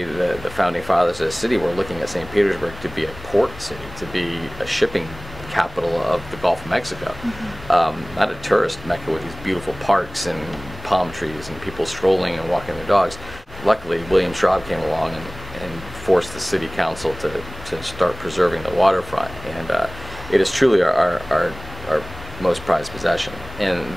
the, the founding fathers of the city were looking at St. Petersburg to be a port city, to be a shipping capital of the Gulf of Mexico, mm-hmm. um, not a tourist mecca with these beautiful parks and palm trees and people strolling and walking their dogs. Luckily, William Straub came along and, and forced the city council to, to start preserving the waterfront. And uh, it is truly our, our, our, our, most prized possession. And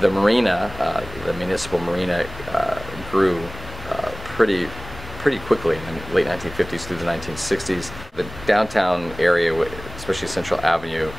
the marina, uh, the municipal marina, uh, grew uh, pretty pretty quickly in the late 1950s through the 1960s. The downtown area, especially Central Avenue,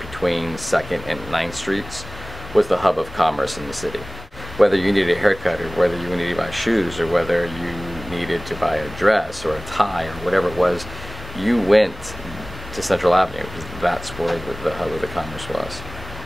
between 2nd and 9th Streets, was the hub of commerce in the city. Whether you needed a haircut or whether you needed to buy shoes or whether you needed to buy a dress or a tie or whatever it was, you went to Central Avenue because that's where the, the, hub of the commerce was.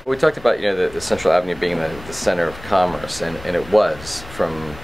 We talked about you know the, the Central Avenue being the, the center of commerce, and, and it was from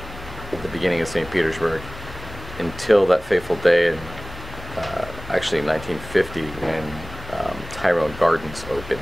the beginning of St. Petersburg until that fateful day in uh, actually 1950 when um, Tyrone Gardens opened.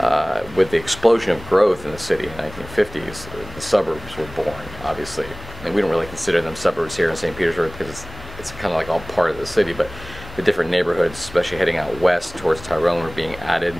Uh, with the explosion of growth in the city in the 1950s, the suburbs were born, obviously. And we don't really consider them suburbs here in St. Petersburg because it's, it's kind of like all part of the city, but the different neighborhoods, especially heading out west towards Tyrone, were being added.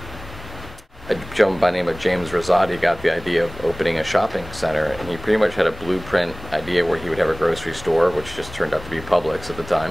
A gentleman by the name of James Rosati got the idea of opening a shopping center, and he pretty much had a blueprint idea where he would have a grocery store, which just turned out to be Publix at the time,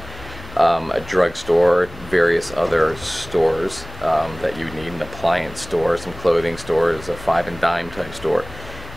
um, a drugstore, various other stores um, that you need, an appliance store, some clothing stores, a five and dime type store.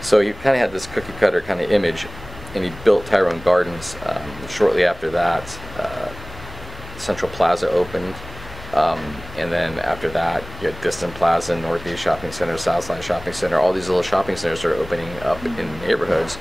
So he kind of had this cookie cutter kind of image, and he built Tyrone Gardens. Um, shortly after that, uh, Central Plaza opened. Um, and then after that, you had Disston Plaza, Northeast Shopping Center, Southside Shopping Center. All these little shopping centers are opening up in neighborhoods.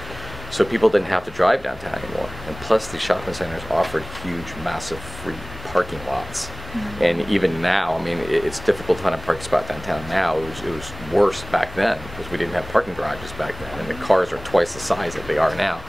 So people didn't have to drive downtown anymore. And plus, these shopping centers offered huge, massive free parking lots. Mm-hmm. And even now, I mean, it's difficult to find a parking spot downtown now. It was, it was worse back then because we didn't have parking garages back then, and the cars are twice the size that they are now.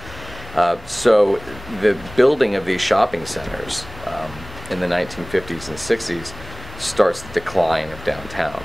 Uh, so the building of these shopping centers um, in the 1950s and 60s starts the decline of downtown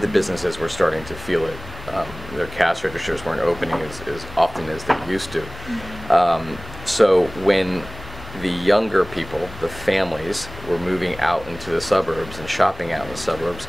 the businesses were starting to feel it. Um, their cash registers weren't opening as, as often as they used to. Mm-hmm. Um, so when the younger people, the families, were moving out into the suburbs and shopping out in the suburbs,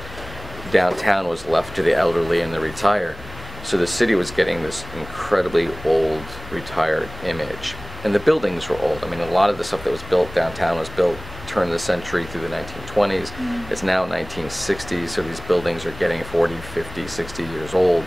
downtown was left to the elderly and the retired. So the city was getting this incredibly old, retired image. And the buildings were old. I mean, a lot of the stuff that was built downtown was built turn of the century through the 1920s. Mm-hmm. It's now 1960s, so these buildings are getting 40, 50, 60 years old.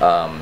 Um,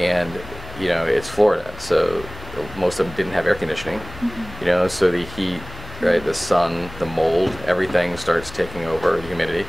and, you know, it's Florida, so most of them didn't have air conditioning, mm-hmm. you know, so the heat, right, the sun, the mold, everything starts taking over, the humidity.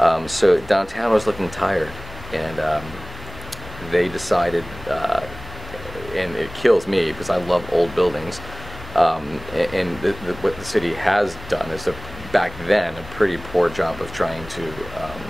Um, so downtown was looking tired, and um, they decided, uh, and it kills me because I love old buildings. Um, and the, the, what the city has done is, a, back then, a pretty poor job of trying to um,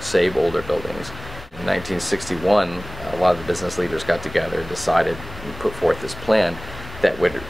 save older buildings. In 1961, a lot of the business leaders got together and decided and put forth this plan that would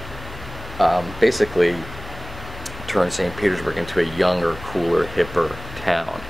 um, basically turn St. Petersburg into a younger, cooler, hipper town.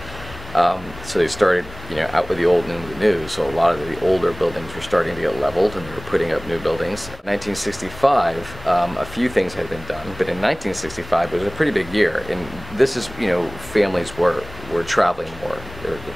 Um, so they started, you know, out with the old and the new. So a lot of the older buildings were starting to get leveled, and they were putting up new buildings. 1965, um, a few things had been done, but in 1965 it was a pretty big year. And this is, you know, families were were traveling more.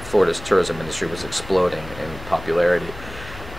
Florida's tourism industry was exploding in popularity.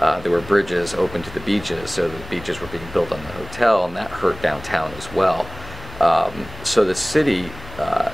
Uh, there were bridges open to the beaches, so the beaches were being built on the hotel, and that hurt downtown as well. Um, so the city uh,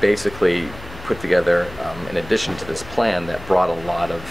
basically put together um, in addition to this plan that brought a lot of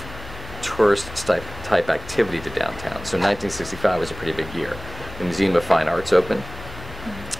tourist type, type activity to downtown. So 1965 was a pretty big year. The Museum of Fine Arts opened.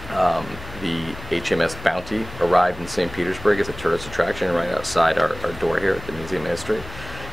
Um, the HMS Bounty arrived in St. Petersburg as a tourist attraction right outside our, our door here at the Museum of History.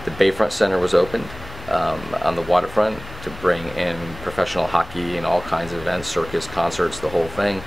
The Bayfront Center was opened um, on the waterfront to bring in professional hockey and all kinds of events, circus, concerts, the whole thing.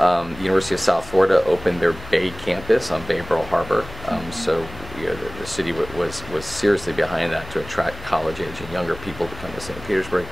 Um, the University of South Florida opened their Bay campus on Bayboro Harbor, um, mm-hmm. so you know, the, the, city was was seriously behind that to attract college age and younger people to come to St. Petersburg.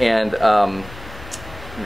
And um,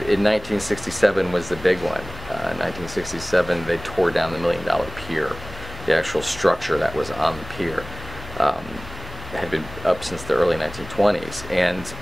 in 1967 was the big one. Uh, in 1967, they tore down the Million Dollar Pier, the actual structure that was on the pier. Um, had been up since the early 1920s, and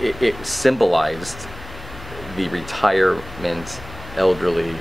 it, it symbolized the retirement elderly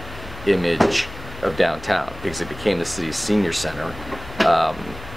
image of downtown because it became the city's senior center, um,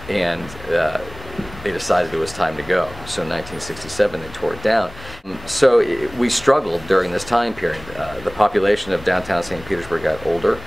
and uh, they decided it was time to go. So in 1967, they tore it down. So it, we struggled during this time period. Uh, the population of downtown St. Petersburg got older.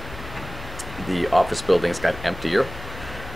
The office buildings got emptier.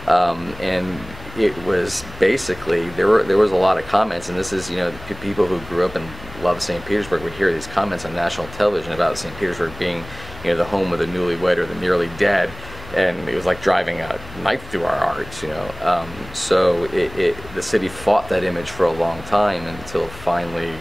Um, and it was basically there were there was a lot of comments, and this is you know people who grew up and loved St. Petersburg would hear these comments on national television about St. Petersburg being you know the home of the newlywed or the nearly dead, and it was like driving a knife through our hearts, you know. Um, so it, it, the city fought that image for a long time until finally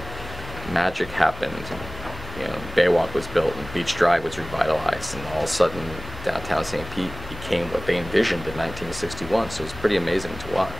magic happened. You know, Baywalk was built and Beach Drive was revitalized, and all of a sudden downtown St. Pete became what they envisioned in 1961. So it was pretty amazing to watch.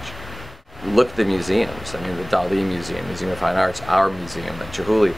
Look at the museums. I mean, the Dali Museum, Museum of Fine Arts, our museum at Chihuly.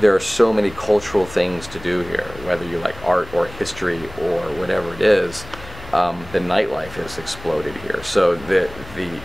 There are so many cultural things to do here, whether you like art or history or whatever it is. Um, the nightlife has exploded here. So the the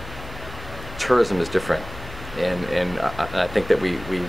tourism is different, and and I, and I think that we we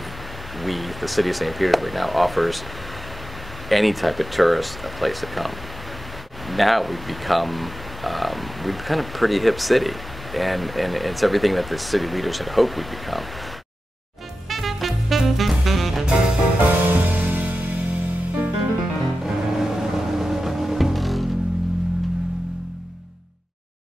we the city of St. Petersburg now offers any type of tourist a place to come. Now we've become um, we've become a pretty hip city, and and it's everything that the city leaders had hoped we'd become.